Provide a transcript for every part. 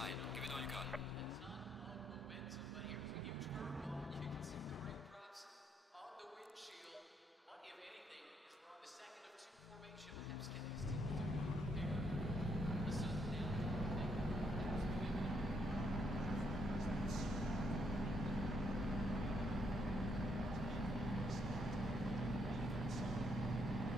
line. Give it all you got.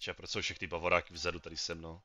Třeba proč jsou všechny bavoráky vzadu tady se mnou?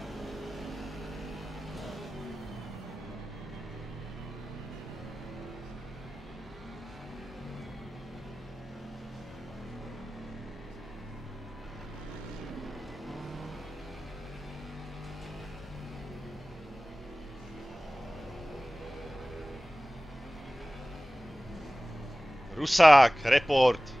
Rusak, report!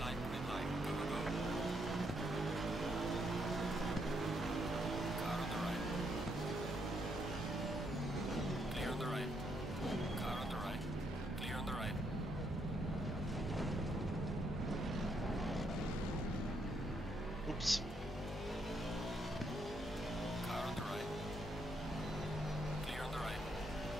life with like.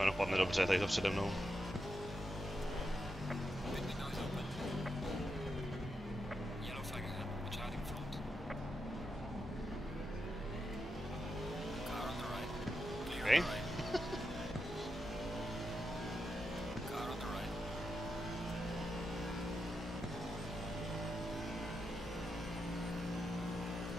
Ano, dopadne dobře, tady to přede mnou.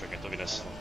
faccio che indovina assim.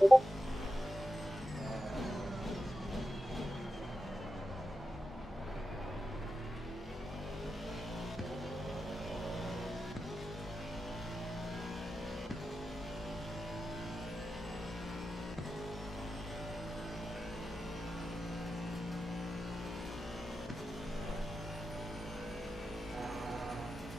You